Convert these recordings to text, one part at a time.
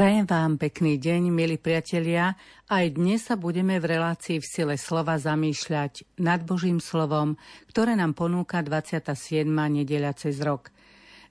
Prajem vám pekný deň, milí priatelia. Aj dnes sa budeme v relácii v sile slova zamýšľať nad Božím slovom, ktoré nám ponúka 27. nedeľa cez rok.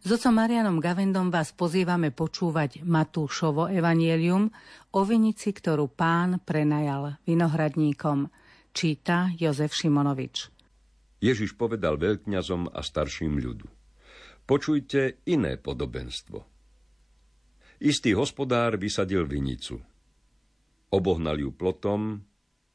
S otcom Marianom Gavendom vás pozývame počúvať Matúšovo evanielium o vinici, ktorú pán prenajal vinohradníkom. Číta Jozef Šimonovič. Ježiš povedal veľkňazom a starším ľudu. Počujte iné podobenstvo – Istý hospodár vysadil vinicu. Obohnal ju plotom,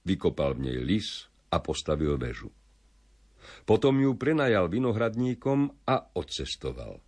vykopal v nej lis a postavil väžu. Potom ju prenajal vinohradníkom a odcestoval.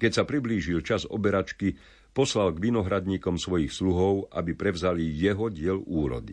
Keď sa priblížil čas oberačky, poslal k vinohradníkom svojich sluhov, aby prevzali jeho diel úrody.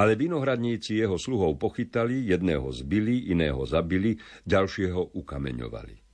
Ale vinohradníci jeho sluhov pochytali, jedného zbili, iného zabili, ďalšieho ukameňovali.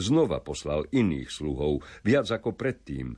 Znova poslal iných sluhov, viac ako predtým,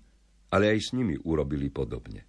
ale aj s nimi urobili podobne.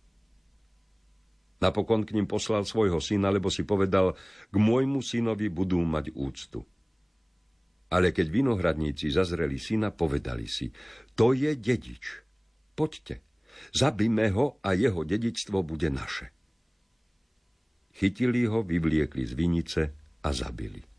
Napokon k ním poslal svojho syna, lebo si povedal, k môjmu synovi budú mať úctu. Ale keď vinohradníci zazreli syna, povedali si, to je dedič. Poďte, zabíme ho a jeho dedičstvo bude naše. Chytili ho, vyvliekli z vinice a zabili.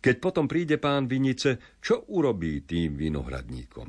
Keď potom príde pán vinice, čo urobí tým vinohradníkom?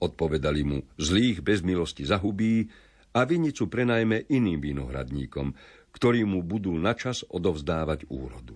Odpovedali mu, zlých bez milosti zahubí a vinicu prenajme iným vinohradníkom, ktorí mu budú načas odovzdávať úrodu.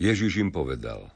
Ježiš im povedal,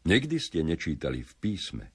Niekdy ste nečítali v písme.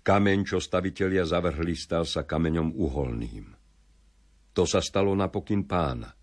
Kameň, čo stavitelia zavrhli, stal sa kameňom uholným. To sa stalo napokyn pána.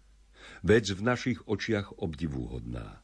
Vec v našich očiach obdivúhodná.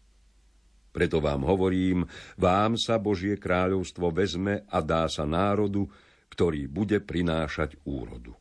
Preto vám hovorím, vám sa Božie kráľovstvo vezme a dá sa národu, ktorý bude prinášať úrodu.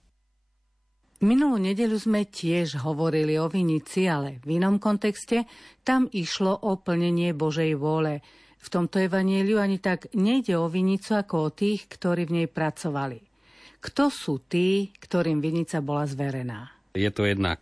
Minulú nedeľu sme tiež hovorili o vinici, ale v inom kontexte tam išlo o plnenie Božej vôle. V tomto evanieliu ani tak nejde o vinicu ako o tých, ktorí v nej pracovali. Kto sú tí, ktorým vinica bola zverená? Je to jednak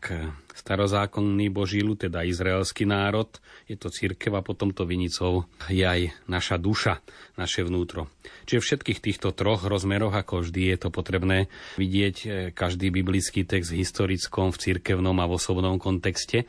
starozákonný Boží ľud, teda izraelský národ, je to církev a potom to vinicou je aj naša duša, naše vnútro. Čiže všetkých týchto troch rozmeroch, ako vždy, je to potrebné vidieť e, každý biblický text v historickom, v církevnom a v osobnom kontexte,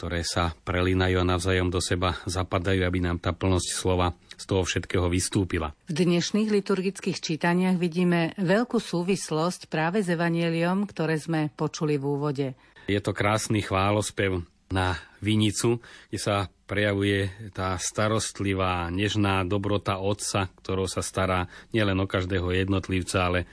ktoré sa prelínajú a navzájom do seba zapadajú, aby nám tá plnosť slova z toho všetkého vystúpila. V dnešných liturgických čítaniach vidíme veľkú súvislosť práve s evanieliom, ktoré sme počuli v úvode. Je to krásny chválospev na vinicu, kde sa prejavuje tá starostlivá, nežná dobrota otca, ktorou sa stará nielen o každého jednotlivca, ale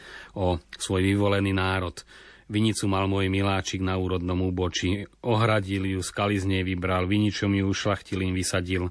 o svoj vyvolený národ. Vinicu mal môj miláčik na úrodnom úbočí. Ohradil ju, skaly z nej vybral, viničom ju ušlachtil, im vysadil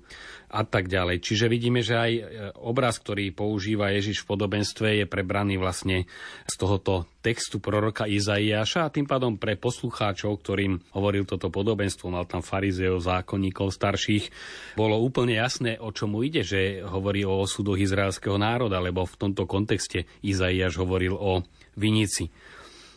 a tak ďalej. Čiže vidíme, že aj e, obraz, ktorý používa Ježiš v podobenstve, je prebraný vlastne z tohoto textu proroka Izaiáša a tým pádom pre poslucháčov, ktorým hovoril toto podobenstvo, mal tam farizeov, zákonníkov, starších, bolo úplne jasné, o čomu ide, že hovorí o osudoch izraelského národa, lebo v tomto kontexte Izaiáš hovoril o vinici.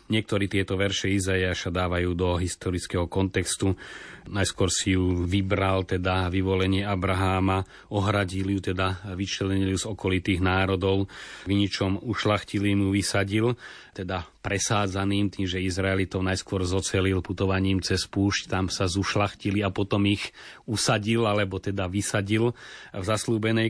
Niektorí tieto verše Izajaša dávajú do historického kontextu. Najskôr si ju vybral, teda vyvolenie Abraháma, ohradil ju, teda vyčlenil ju z okolitých národov, viničom ušlachtil mu vysadil, teda presádzaným tým, že Izraelitov najskôr zocelil putovaním cez púšť, tam sa zušlachtili a potom ich usadil, alebo teda vysadil v zaslúbenej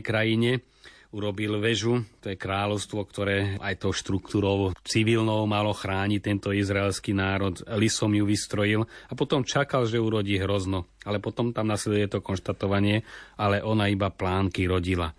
krajine urobil väžu, to je kráľovstvo, ktoré aj tou štruktúrou civilnou malo chrániť tento izraelský národ, lisom ju vystrojil a potom čakal, že urodí hrozno. Ale potom tam nasleduje to konštatovanie, ale ona iba plánky rodila.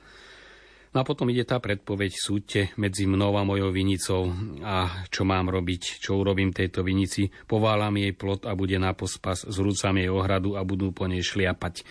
No a potom ide tá predpoveď, súďte medzi mnou a mojou vinicou a čo mám robiť, čo urobím tejto vinici, poválam jej plot a bude na pospas, zrúcam jej ohradu a budú po nej šliapať.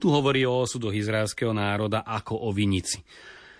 Tu hovorí o osudoch izraelského národa ako o vinici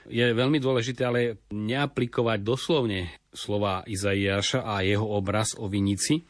je veľmi dôležité ale neaplikovať doslovne slova Izaiáša a jeho obraz o vinici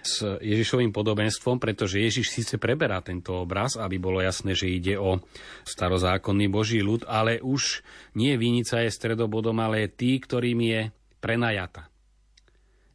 s Ježišovým podobenstvom, pretože Ježiš síce preberá tento obraz, aby bolo jasné, že ide o starozákonný Boží ľud, ale už nie vinica je stredobodom, ale tí, ktorým je prenajata.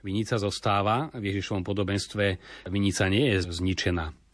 Vinica zostáva, v Ježišovom podobenstve vinica nie je zničená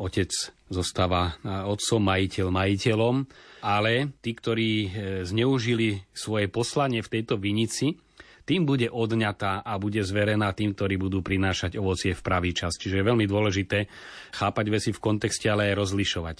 otec zostáva otcom, majiteľ majiteľom, ale tí, ktorí e, zneužili svoje poslanie v tejto vinici, tým bude odňatá a bude zverená tým, ktorí budú prinášať ovocie v pravý čas. Čiže je veľmi dôležité chápať veci v kontexte, ale aj rozlišovať.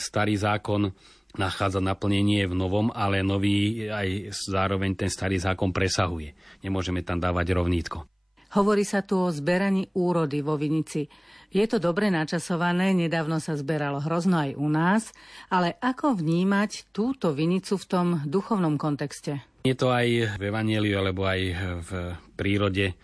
Starý zákon nachádza naplnenie v novom, ale nový aj zároveň ten starý zákon presahuje. Nemôžeme tam dávať rovnítko. Hovorí sa tu o zberaní úrody vo Vinici. Je to dobre načasované, nedávno sa zberalo hrozno aj u nás, ale ako vnímať túto Vinicu v tom duchovnom kontexte? Je to aj v Evangeliu, alebo aj v prírode e,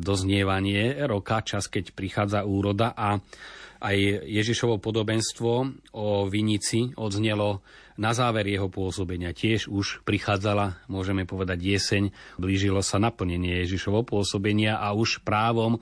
doznievanie roka, čas, keď prichádza úroda a aj Ježišovo podobenstvo o vinici odznelo na záver jeho pôsobenia tiež už prichádzala, môžeme povedať, jeseň, blížilo sa naplnenie Ježišovo pôsobenia a už právom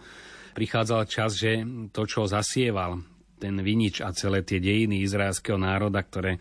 prichádzal čas, že to, čo zasieval ten vinič a celé tie dejiny izraelského národa, ktoré e,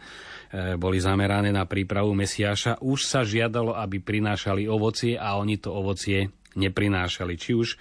boli zamerané na prípravu Mesiáša, už sa žiadalo, aby prinášali ovocie a oni to ovocie neprinášali. Či už e,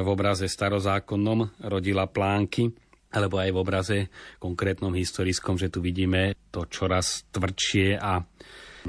v obraze starozákonnom rodila plánky, alebo aj v obraze konkrétnom historickom, že tu vidíme to čoraz tvrdšie a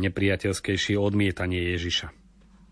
nepriateľskejšie odmietanie Ježiša.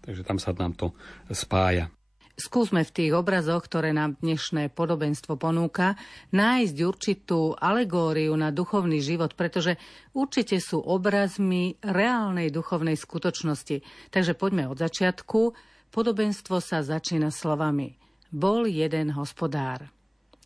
Takže tam sa nám to spája. Skúsme v tých obrazoch, ktoré nám dnešné podobenstvo ponúka, nájsť určitú alegóriu na duchovný život, pretože určite sú obrazmi reálnej duchovnej skutočnosti. Takže poďme od začiatku. Podobenstvo sa začína slovami. Bol jeden hospodár.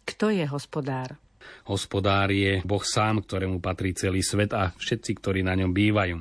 Kto je hospodár? Hospodár je Boh sám, ktorému patrí celý svet a všetci, ktorí na ňom bývajú.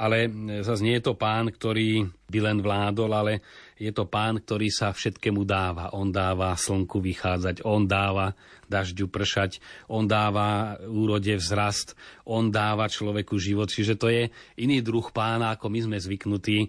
Ale zase nie je to pán, ktorý by len vládol, ale je to pán, ktorý sa všetkému dáva. On dáva slnku vychádzať, on dáva dažďu pršať, on dáva úrode vzrast, on dáva človeku život. Čiže to je iný druh pána, ako my sme zvyknutí. E,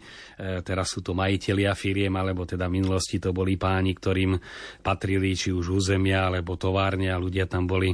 teraz sú to majiteľia firiem, alebo teda v minulosti to boli páni, ktorým patrili či už územia, alebo továrne a ľudia tam boli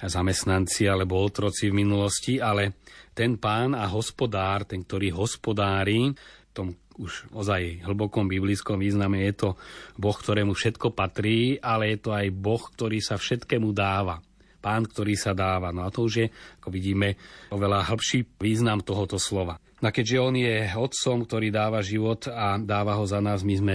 zamestnanci alebo otroci v minulosti, ale ten pán a hospodár, ten, ktorý hospodári, tom už ozaj hlbokom biblickom význame je to Boh, ktorému všetko patrí, ale je to aj Boh, ktorý sa všetkému dáva. Pán, ktorý sa dáva. No a to už je, ako vidíme, oveľa hĺbší význam tohoto slova. No keďže on je otcom, ktorý dáva život a dáva ho za nás, my sme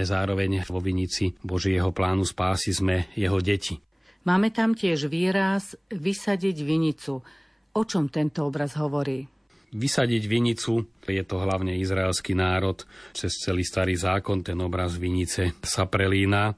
zároveň vo vinici Božieho plánu spásy, sme jeho deti. Máme tam tiež výraz vysadiť vinicu. O čom tento obraz hovorí? Vysadiť vinicu, je to hlavne izraelský národ, cez celý starý zákon, ten obraz vinice sa prelína.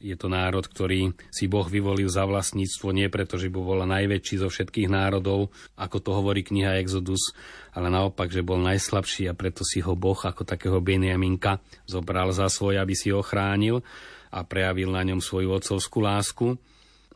Je to národ, ktorý si Boh vyvolil za vlastníctvo nie preto, že by bol najväčší zo všetkých národov, ako to hovorí kniha Exodus, ale naopak, že bol najslabší a preto si ho Boh ako takého Benjaminka zobral za svoj, aby si ho chránil a prejavil na ňom svoju otcovskú lásku.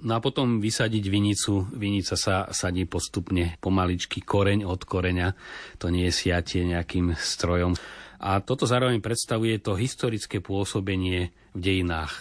No a potom vysadiť vinicu. Vinica sa sadí postupne pomaličky koreň od koreňa. To nie je siatie nejakým strojom. A toto zároveň predstavuje to historické pôsobenie v dejinách.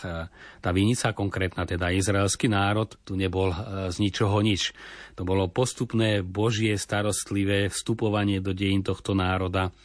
Tá vinica konkrétna, teda izraelský národ, tu nebol e, z ničoho nič. To bolo postupné božie starostlivé vstupovanie do dejín tohto národa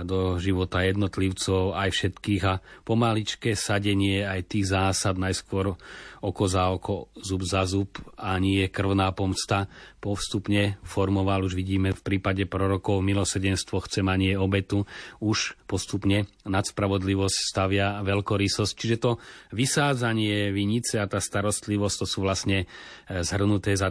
do života jednotlivcov aj všetkých a pomaličké sadenie aj tých zásad najskôr oko za oko, zub za zub a nie krvná pomsta postupne formoval, už vidíme v prípade prorokov milosedenstvo chce manie obetu, už postupne nad spravodlivosť stavia veľkorysosť. Čiže to vysádzanie vinice a tá starostlivosť to sú vlastne eh, zhrnuté za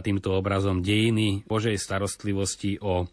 týmto obrazom dejiny Božej starostlivosti o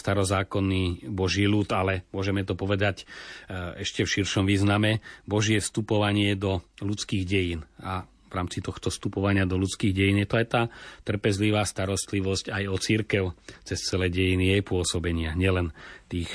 starozákonný Boží ľud, ale môžeme to povedať e, ešte v širšom význame, Božie vstupovanie do ľudských dejín. A v rámci tohto vstupovania do ľudských dejín je to aj tá trpezlivá starostlivosť aj o církev cez celé dejiny jej pôsobenia, nielen tých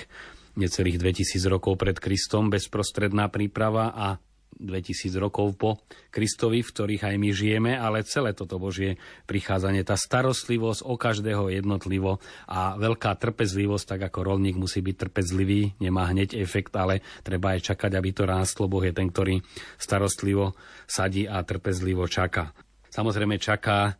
necelých 2000 rokov pred Kristom, bezprostredná príprava a 2000 rokov po Kristovi, v ktorých aj my žijeme, ale celé toto Božie prichádzanie, tá starostlivosť o každého jednotlivo a veľká trpezlivosť, tak ako rolník musí byť trpezlivý, nemá hneď efekt, ale treba aj čakať, aby to rástlo. Boh je ten, ktorý starostlivo sadí a trpezlivo čaká. Samozrejme čaká,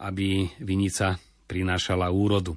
aby vinica prinášala úrodu.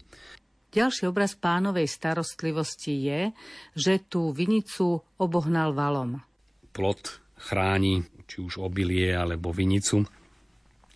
Ďalší obraz pánovej starostlivosti je, že tú vinicu obohnal valom. Plot chráni či už obilie alebo vinicu.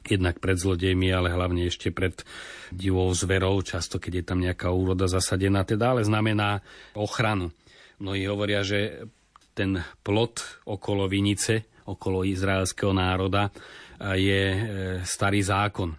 jednak pred zlodejmi, ale hlavne ešte pred divou zverou, často keď je tam nejaká úroda zasadená, teda ale znamená ochranu. Mnohí hovoria, že ten plot okolo Vinice, okolo izraelského národa, je e, starý zákon,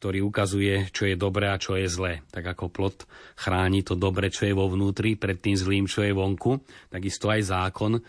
ktorý ukazuje, čo je dobré a čo je zlé. Tak ako plot chráni to dobre, čo je vo vnútri, pred tým zlým, čo je vonku, takisto aj zákon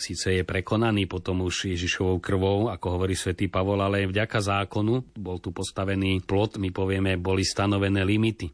síce je prekonaný potom už Ježišovou krvou, ako hovorí svätý Pavol, ale vďaka zákonu bol tu postavený plot, my povieme, boli stanovené limity.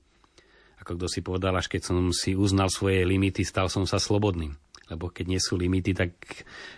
Ako kto si povedal, až keď som si uznal svoje limity, stal som sa slobodným lebo keď nie sú limity, tak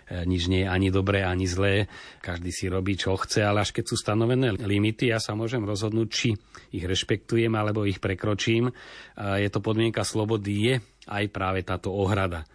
e, nič nie je ani dobré, ani zlé. Každý si robí, čo chce, ale až keď sú stanovené limity, ja sa môžem rozhodnúť, či ich rešpektujem, alebo ich prekročím. Je to podmienka slobody, je aj práve táto ohrada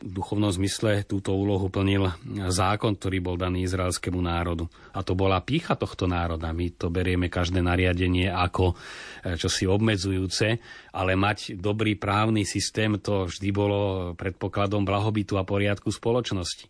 v duchovnom zmysle túto úlohu plnil zákon, ktorý bol daný izraelskému národu. A to bola pícha tohto národa. My to berieme každé nariadenie ako eh, čosi obmedzujúce, ale mať dobrý právny systém to vždy bolo predpokladom blahobytu a poriadku spoločnosti.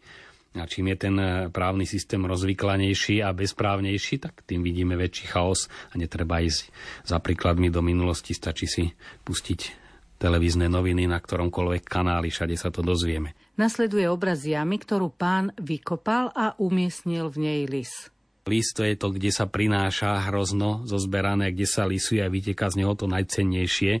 A čím je ten eh, právny systém rozvyklanejší a bezprávnejší, tak tým vidíme väčší chaos a netreba ísť za príkladmi do minulosti, stačí si pustiť televízne noviny na ktoromkoľvek kanáli, všade sa to dozvieme. Nasleduje obraz jamy, ktorú pán vykopal a umiestnil v nej lis. Lis to je to, kde sa prináša hrozno zozberané, kde sa lisuje a vyteká z neho to najcennejšie.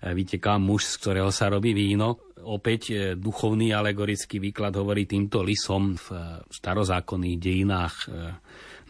Vyteká muž, z ktorého sa robí víno. Opäť e, duchovný alegorický výklad hovorí týmto lisom v e, starozákonných dejinách e,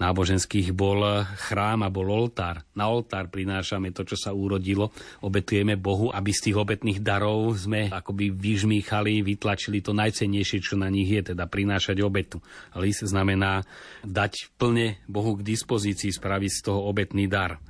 náboženských bol chrám a bol oltár. Na oltár prinášame to, čo sa urodilo, obetujeme Bohu, aby z tých obetných darov sme akoby vyžmýchali, vytlačili to najcennejšie, čo na nich je, teda prinášať obetu. Lis znamená dať plne Bohu k dispozícii, spraviť z toho obetný dar.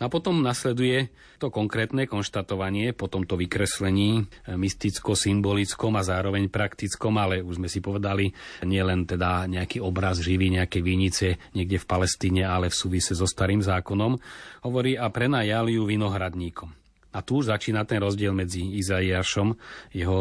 A potom nasleduje to konkrétne konštatovanie po tomto vykreslení eh, mysticko-symbolickom a zároveň praktickom, ale už sme si povedali, nie len teda nejaký obraz živý, nejaké vinice niekde v Palestíne, ale v súvise so starým zákonom, hovorí a prenajali ju vinohradníkom. A tu už začína ten rozdiel medzi Izaiášom, jeho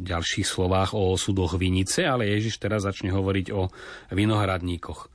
ďalších slovách o osudoch vinice, ale Ježiš teraz začne hovoriť o vinohradníkoch.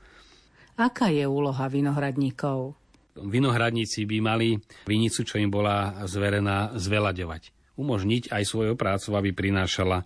Aká je úloha vinohradníkov? Vinohradníci by mali vinicu, čo im bola zverená, zvelaďovať. Umožniť aj svojou prácu, aby prinášala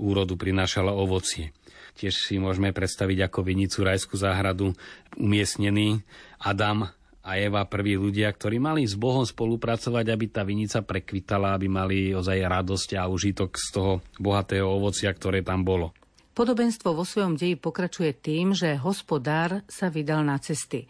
úrodu, prinášala ovocie. Tiež si môžeme predstaviť ako vinicu rajskú záhradu umiestnený Adam a Eva, prví ľudia, ktorí mali s Bohom spolupracovať, aby tá vinica prekvitala, aby mali ozaj radosť a užitok z toho bohatého ovocia, ktoré tam bolo. Podobenstvo vo svojom deji pokračuje tým, že hospodár sa vydal na cesty.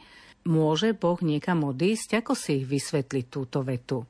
Môže Boh niekam odísť? Ako si vysvetliť túto vetu?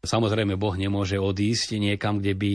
Samozrejme, Boh nemôže odísť niekam, kde by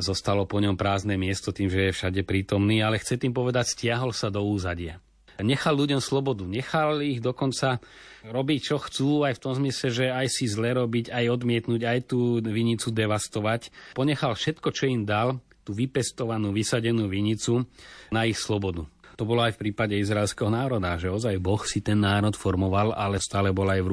zostalo po ňom prázdne miesto tým, že je všade prítomný, ale chce tým povedať, stiahol sa do úzadia. Nechal ľuďom slobodu, nechal ich dokonca robiť, čo chcú, aj v tom zmysle, že aj si zle robiť, aj odmietnúť, aj tú vinicu devastovať. Ponechal všetko, čo im dal, tú vypestovanú, vysadenú vinicu na ich slobodu. To bolo aj v prípade izraelského národa, že ozaj Boh si ten národ formoval, ale stále bol aj v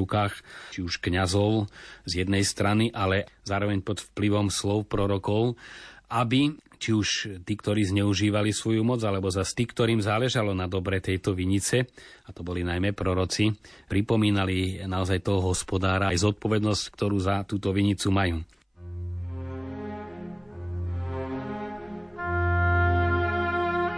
rukách či už kňazov z jednej strany, ale zároveň pod vplyvom slov prorokov, aby či už tí, ktorí zneužívali svoju moc, alebo za tí, ktorým záležalo na dobre tejto vinice, a to boli najmä proroci, pripomínali naozaj toho hospodára aj zodpovednosť, ktorú za túto vinicu majú.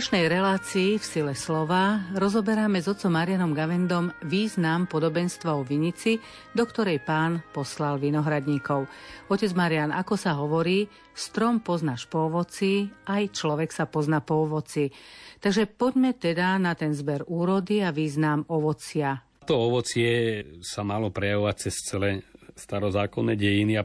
Dnešnej relácii v Sile slova rozoberáme s otcom Marianom Gavendom význam podobenstva o vinici, do ktorej pán poslal vinohradníkov. Otec Marian, ako sa hovorí, strom poznáš po ovoci, aj človek sa pozná po ovoci. Takže poďme teda na ten zber úrody a význam ovocia. To ovocie sa malo prejavovať cez celé starozákonné dejiny a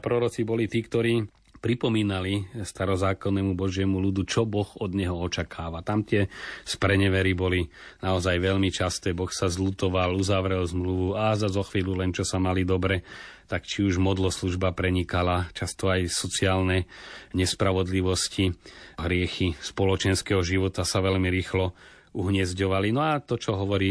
proroci boli tí, ktorí pripomínali starozákonnému Božiemu ľudu, čo Boh od neho očakáva. Tam tie sprenevery boli naozaj veľmi časté. Boh sa zlutoval, uzavrel zmluvu a za zo chvíľu len čo sa mali dobre, tak či už modloslužba prenikala, často aj sociálne nespravodlivosti, hriechy spoločenského života sa veľmi rýchlo uhniezďovali. No a to, čo hovorí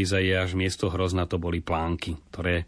Izaiáš, miesto hrozna to boli plánky, ktoré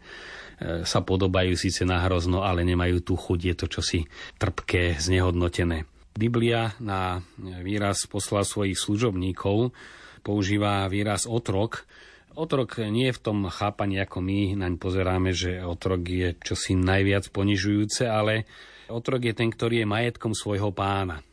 sa podobajú síce na hrozno, ale nemajú tú chuť, je to čosi trpké, znehodnotené. Biblia na výraz poslal svojich služobníkov používa výraz otrok. Otrok nie je v tom chápaní, ako my naň pozeráme, že otrok je čosi najviac ponižujúce, ale otrok je ten, ktorý je majetkom svojho pána.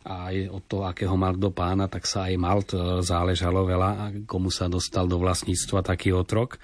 A aj od toho, akého mal do pána, tak sa aj mal, to záležalo veľa, komu sa dostal do vlastníctva taký otrok.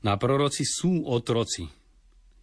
Na proroci sú otroci.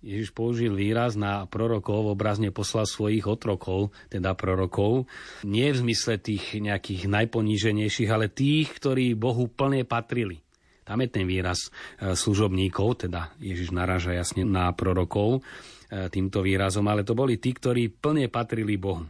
Ježiš použil výraz na prorokov, obrazne poslal svojich otrokov, teda prorokov, nie v zmysle tých nejakých najponíženejších, ale tých, ktorí Bohu plne patrili. Tam je ten výraz e, služobníkov, teda Ježiš naraža jasne na prorokov e, týmto výrazom, ale to boli tí, ktorí plne patrili Bohu.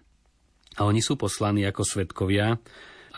A oni sú poslaní ako svetkovia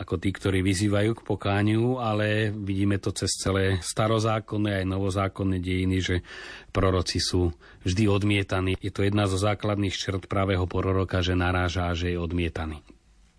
ako tí, ktorí vyzývajú k pokániu, ale vidíme to cez celé starozákonné aj novozákonné dejiny, že proroci sú vždy odmietaní. Je to jedna zo základných črt pravého proroka, že naráža že je odmietaný.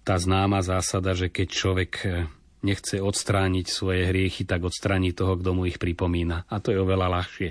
Tá známa zásada, že keď človek eh, nechce odstrániť svoje hriechy, tak odstráni toho, kto mu ich pripomína. A to je oveľa ľahšie.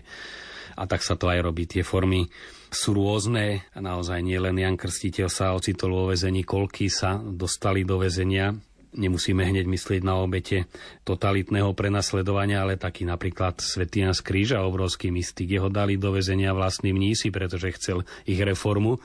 A tak sa to aj robí. Tie formy sú rôzne. A naozaj nielen Jan Krstiteľ sa ocitol vo väzení, koľky sa dostali do väzenia nemusíme hneď myslieť na obete totalitného prenasledovania, ale taký napríklad Svetý z Kríža, obrovský mystik. Jeho dali do väzenia vlastní mnísi, pretože chcel ich reformu.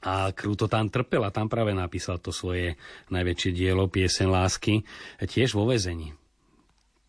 A krúto tam trpel a tam práve napísal to svoje najväčšie dielo, piesen lásky, tiež vo väzení.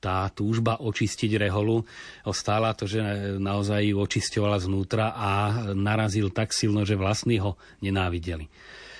Tá túžba očistiť reholu stála to, že naozaj ju očisťovala znútra a narazil tak silno, že vlastní ho nenávideli.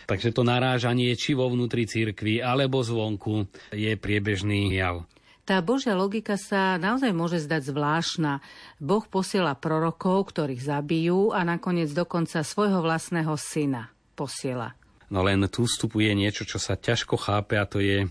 Takže to narážanie či vo vnútri cirkvi alebo zvonku je priebežný jav. Tá Božia logika sa naozaj môže zdať zvláštna. Boh posiela prorokov, ktorých zabijú a nakoniec dokonca svojho vlastného syna posiela. No len tu vstupuje niečo, čo sa ťažko chápe a to je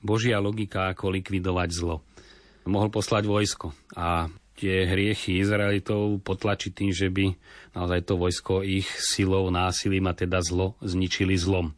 Božia logika, ako likvidovať zlo. Mohol poslať vojsko a tie hriechy Izraelitov potlačiť tým, že by naozaj to vojsko ich silou, násilím a teda zlo zničili zlom.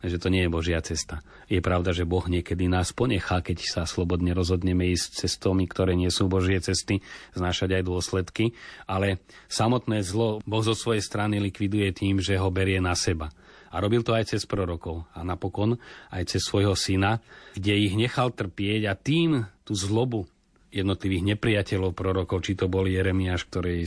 Takže to nie je Božia cesta. Je pravda, že Boh niekedy nás ponechá, keď sa slobodne rozhodneme ísť cestami, ktoré nie sú Božie cesty, znášať aj dôsledky, ale samotné zlo Boh zo svojej strany likviduje tým, že ho berie na seba. A robil to aj cez prorokov a napokon aj cez svojho syna, kde ich nechal trpieť a tým tú zlobu jednotlivých nepriateľov prorokov, či to bol Jeremiáš, ktorý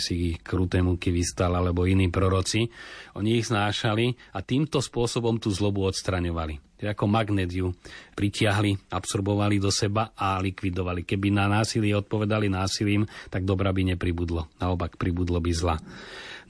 si kruté múky vystal, alebo iní proroci. Oni ich znášali a týmto spôsobom tú zlobu odstraňovali. Ako magnet ju pritiahli, absorbovali do seba a likvidovali. Keby na násilie odpovedali násilím, tak dobra by nepribudlo. Naopak pribudlo by zla.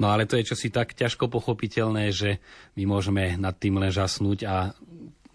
No ale to je čosi tak ťažko pochopiteľné, že my môžeme nad tým len žasnúť a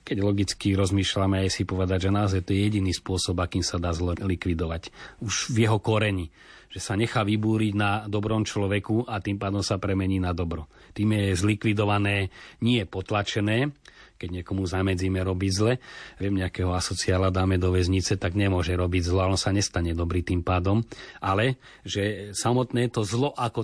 keď logicky rozmýšľame aj si povedať, že naozaj to je jediný spôsob, akým sa dá zlo likvidovať. Už v jeho koreni. Že sa nechá vybúriť na dobrom človeku a tým pádom sa premení na dobro. Tým je zlikvidované, nie potlačené, keď niekomu zamedzíme robiť zle, viem, nejakého asociála dáme do väznice, tak nemôže robiť zlo, on sa nestane dobrý tým pádom, ale že samotné to zlo ako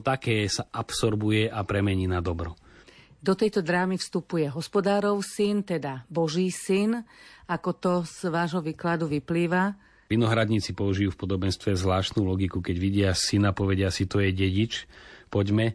také sa absorbuje a premení na dobro. Do tejto drámy vstupuje hospodárov syn, teda Boží syn, ako to z vášho výkladu vyplýva. Vinohradníci použijú v podobenstve zvláštnu logiku, keď vidia syna, povedia si, to je dedič, poďme,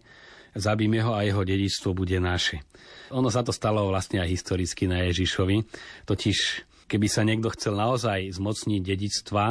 zabíme ho a jeho dedičstvo bude naše. Ono sa to stalo vlastne aj historicky na Ježišovi, totiž keby sa niekto chcel naozaj zmocniť dedičstva,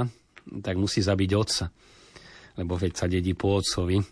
tak musí zabiť otca lebo veď sa dedí po otcovi,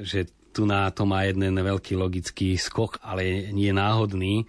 že tu na to má jeden veľký logický skok, ale nie náhodný.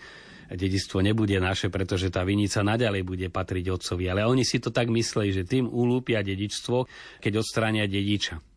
Dedistvo nebude naše, pretože tá vinica naďalej bude patriť otcovi. Ale oni si to tak mysleli, že tým ulúpia dedičstvo, keď odstránia dediča.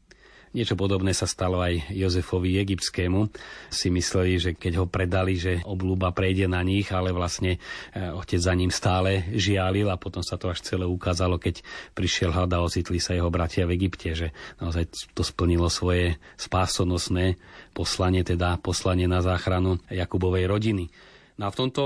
Niečo podobné sa stalo aj Jozefovi egyptskému. Si mysleli, že keď ho predali, že oblúba prejde na nich, ale vlastne e, otec za ním stále žialil a potom sa to až celé ukázalo, keď prišiel hľad a ocitli sa jeho bratia v Egypte, že naozaj to splnilo svoje spásonosné poslanie, teda poslanie na záchranu Jakubovej rodiny. No a v tomto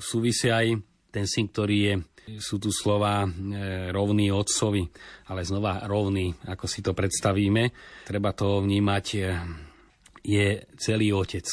súvisí aj ten syn, ktorý je, sú tu slova e, rovný otcovi, ale znova rovný, ako si to predstavíme. Treba to vnímať, e, je celý otec.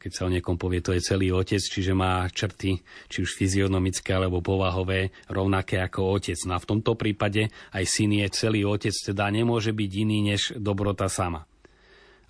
Keď sa o niekom povie, to je celý otec, čiže má črty, či už fyzionomické alebo povahové, rovnaké ako otec. No a v tomto prípade aj syn je celý otec, teda nemôže byť iný než dobrota sama.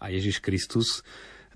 A Ježiš Kristus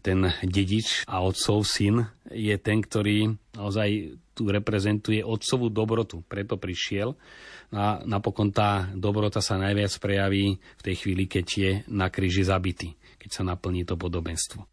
ten dedič a otcov syn je ten, ktorý naozaj tu reprezentuje otcovú dobrotu. Preto prišiel. A napokon tá dobrota sa najviac prejaví v tej chvíli, keď je na kríži zabitý, keď sa naplní to podobenstvo.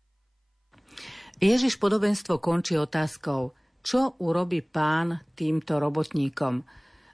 Ježiš podobenstvo končí otázkou, čo urobí pán týmto robotníkom.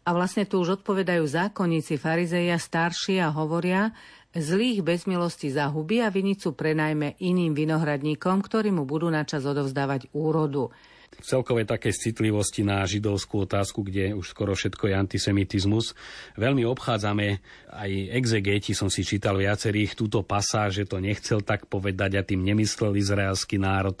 A vlastne tu už odpovedajú zákonníci farizeja starší a hovoria, Zlých bez milosti zahubí a vinicu prenajme iným vinohradníkom, ktorí mu budú načas odovzdávať úrodu. V celkovej takej citlivosti na židovskú otázku, kde už skoro všetko je antisemitizmus, veľmi obchádzame, aj exegeti som si čítal viacerých, túto pasáž, že to nechcel tak povedať a tým nemyslel izraelský národ.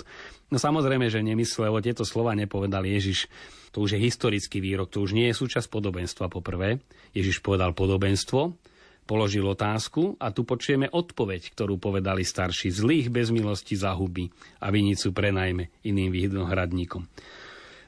No samozrejme, že nemyslel, tieto slova nepovedal Ježiš. To už je historický výrok, to už nie je súčasť podobenstva poprvé. Ježiš povedal podobenstvo, položil otázku a tu počujeme odpoveď, ktorú povedali starší. Zlých bez milosti zahuby a vinicu prenajme iným vinohradníkom.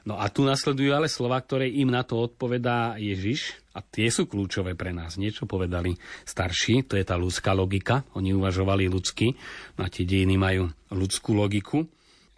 No a tu nasledujú ale slova, ktoré im na to odpovedá Ježiš a tie sú kľúčové pre nás. Niečo povedali starší, to je tá ľudská logika. Oni uvažovali ľudsky, no a tie dejiny majú ľudskú logiku.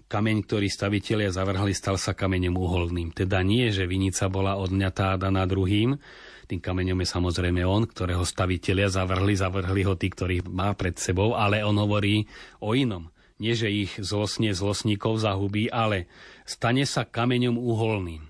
Kameň, ktorý stavitelia zavrhli, stal sa kameňom uholným. Teda nie, že vinica bola odňatá a daná druhým, tým kameňom je samozrejme on, ktorého stavitelia zavrhli, zavrhli ho tí, ktorých má pred sebou, ale on hovorí o inom. Nie, že ich zlosne zlosníkov zahubí, ale stane sa kameňom uholným.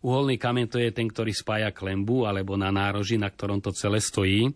Uholný kameň to je ten, ktorý spája klembu alebo na nároži, na ktorom to celé stojí.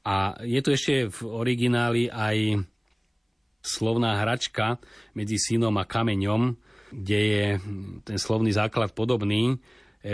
A je tu ešte v origináli aj slovná hračka medzi synom a kameňom, kde je ten slovný základ podobný.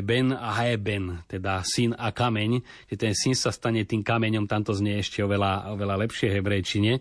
Ben a Heben, teda syn a kameň, že ten syn sa stane tým kameňom, tamto znie ešte oveľa, oveľa lepšie hebrejčine.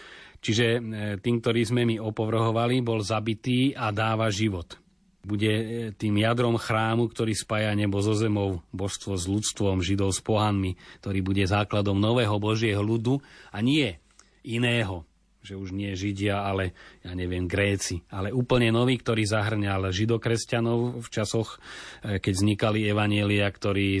Čiže e, tým, ktorý sme my opovrhovali, bol zabitý a dáva život. Bude e, tým jadrom chrámu, ktorý spája nebo so zemou, božstvo s ľudstvom, židov s pohanmi, ktorý bude základom nového Božieho ľudu a nie iného, že už nie Židia, ale ja neviem, Gréci, ale úplne nový, ktorý zahrňal židokresťanov v časoch, e, keď vznikali evanielia, ktorý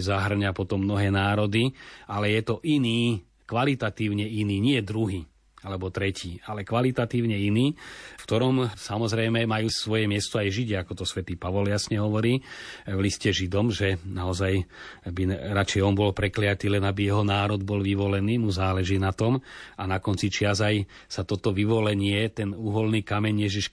zahrňa potom mnohé národy, ale je to iný, kvalitatívne iný, nie druhý alebo tretí, ale kvalitatívne iný, v ktorom samozrejme majú svoje miesto aj Židia, ako to svätý Pavol jasne hovorí v liste Židom, že naozaj by radšej on bol prekliatý, len aby jeho národ bol vyvolený, mu záleží na tom. A na konci čias aj sa toto vyvolenie, ten uholný kameň Ježiš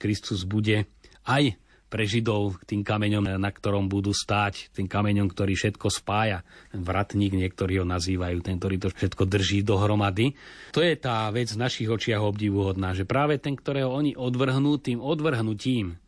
Kristus bude aj pre Židov tým kameňom, na ktorom budú stáť, tým kameňom, ktorý všetko spája. Vratník niektorí ho nazývajú, ten, ktorý to všetko drží dohromady. To je tá vec v našich očiach obdivuhodná, že práve ten, ktorého oni odvrhnú tým odvrhnutím,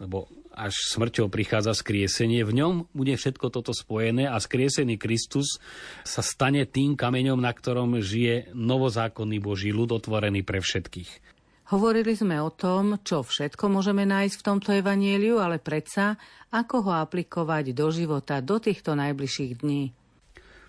lebo až smrťou prichádza skriesenie, v ňom bude všetko toto spojené a skriesený Kristus sa stane tým kameňom, na ktorom žije novozákonný Boží ľud otvorený pre všetkých. Hovorili sme o tom, čo všetko môžeme nájsť v tomto evanieliu, ale predsa, ako ho aplikovať do života do týchto najbližších dní.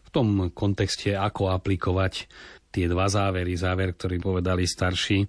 V tom kontexte, ako aplikovať tie dva závery, záver, ktorý povedali starší,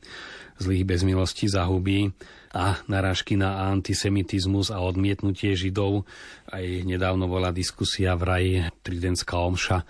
zlých bez milosti zahubí a narážky na antisemitizmus a odmietnutie Židov. Aj nedávno bola diskusia v raji Tridentská omša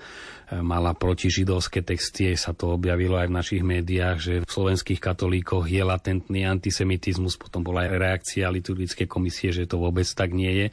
mala protižidovské texty, sa to objavilo aj v našich médiách, že v slovenských katolíkoch je latentný antisemitizmus, potom bola aj reakcia liturgické komisie, že to vôbec tak nie je.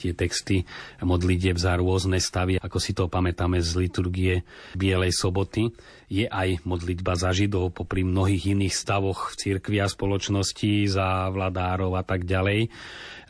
Tie texty modlitieb za rôzne stavy, ako si to pamätáme z liturgie Bielej soboty, je aj modlitba za Židov popri mnohých iných stavoch v cirkvi a spoločnosti za vladárov a tak ďalej,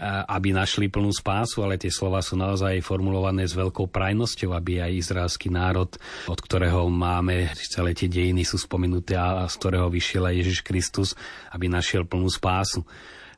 aby našli plnú spásu, ale tie slova sú naozaj formulované s veľkou prajnosťou, aby aj izraelský národ, od ktorého máme, celé tie dejiny sú spomenuté a z ktorého vyšiel aj Ježiš Kristus, aby našiel plnú spásu.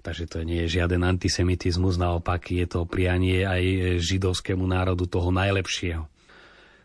Takže to nie je žiaden antisemitizmus, naopak je to prianie aj židovskému národu toho najlepšieho.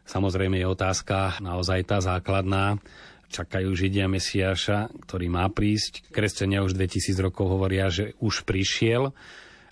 Samozrejme je otázka naozaj tá základná. Čakajú Židia Mesiáša, ktorý má prísť. Kresťania už 2000 rokov hovoria, že už prišiel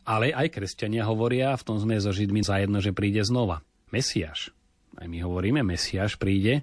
Ale aj kresťania hovoria, v tom sme so Židmi zajedno, že príde znova. Mesiáš. Aj my hovoríme, Mesiáš príde.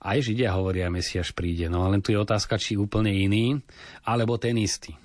Aj Židia hovoria, Mesiáš príde. No ale tu je otázka, či úplne iný, alebo ten istý.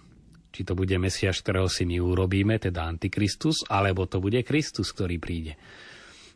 Či to bude Mesiáš, ktorého si my urobíme, teda Antikristus, alebo to bude Kristus, ktorý príde.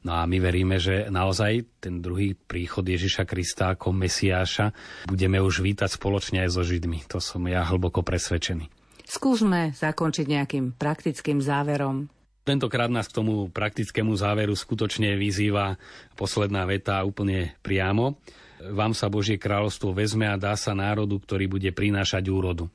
No a my veríme, že naozaj ten druhý príchod Ježiša Krista ako Mesiáša budeme už vítať spoločne aj so Židmi. To som ja hlboko presvedčený. Skúsme zakončiť nejakým praktickým záverom. Tentokrát nás k tomu praktickému záveru skutočne vyzýva posledná veta úplne priamo. Vám sa Božie kráľovstvo vezme a dá sa národu, ktorý bude prinášať úrodu.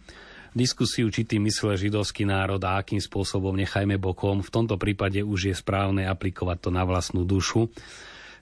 Diskusiu, či tým mysle židovský národ a akým spôsobom nechajme bokom. V tomto prípade už je správne aplikovať to na vlastnú dušu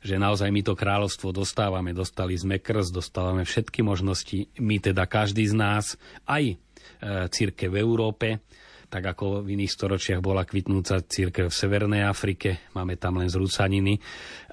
že naozaj my to kráľovstvo dostávame. Dostali sme krst, dostávame všetky možnosti. My teda každý z nás, aj e, círke v Európe, tak ako v iných storočiach bola kvitnúca církev v Severnej Afrike, máme tam len zrúcaniny.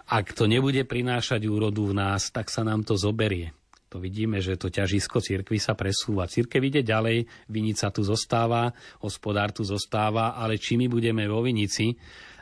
Ak to nebude prinášať úrodu v nás, tak sa nám to zoberie to vidíme, že to ťažisko cirkvi sa presúva. Cirkev ide ďalej, vinica tu zostáva, hospodár tu zostáva, ale či my budeme vo vinici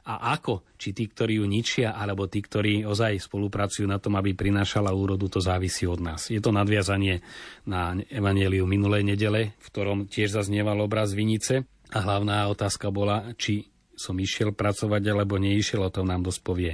a ako, či tí, ktorí ju ničia, alebo tí, ktorí ozaj spolupracujú na tom, aby prinášala úrodu, to závisí od nás. Je to nadviazanie na Evangeliu minulej nedele, v ktorom tiež zaznieval obraz vinice a hlavná otázka bola, či som išiel pracovať alebo neišiel, o tom nám dosť povie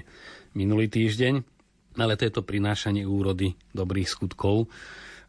minulý týždeň ale to je to prinášanie úrody dobrých skutkov.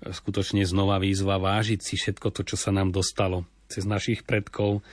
Skutočne znova výzva vážiť si všetko to, čo sa nám dostalo cez našich predkov,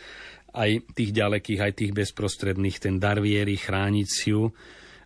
aj tých ďalekých, aj tých bezprostredných, ten dar viery, chrániť si ju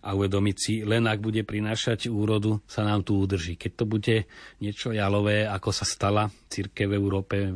a uvedomiť si, len ak bude prinášať úrodu, sa nám tu udrží. Keď to bude niečo jalové, ako sa stala círke v Európe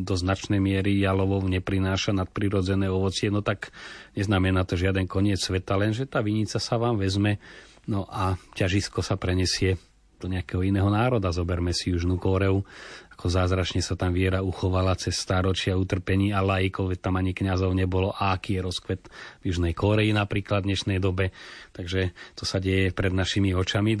do značnej miery jalovou neprináša nadprirodzené ovocie, no tak neznamená to žiaden koniec sveta, lenže tá vinica sa vám vezme No a ťažisko sa prenesie do nejakého iného národa. Zoberme si Južnú Kóreu, ako zázračne sa tam viera uchovala cez stáročia utrpení a laikov, tam ani kňazov nebolo. A aký je rozkvet v Južnej Kóreji napríklad v dnešnej dobe. Takže to sa deje pred našimi očami.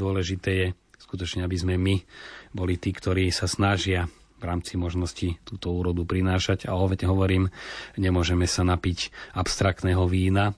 Dôležité je skutočne, aby sme my boli tí, ktorí sa snažia v rámci možnosti túto úrodu prinášať. A hovorím, nemôžeme sa napiť abstraktného vína,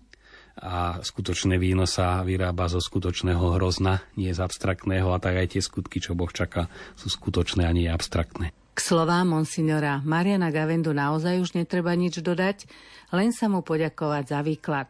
a skutočné víno sa vyrába zo skutočného hrozna, nie z abstraktného a tak aj tie skutky, čo Boh čaká, sú skutočné a nie abstraktné. K slovám monsignora Mariana Gavendu naozaj už netreba nič dodať, len sa mu poďakovať za výklad.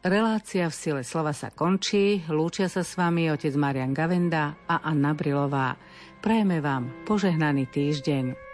Relácia v sile slova sa končí, lúčia sa s vami otec Marian Gavenda a Anna Brilová. Prajeme vám požehnaný týždeň.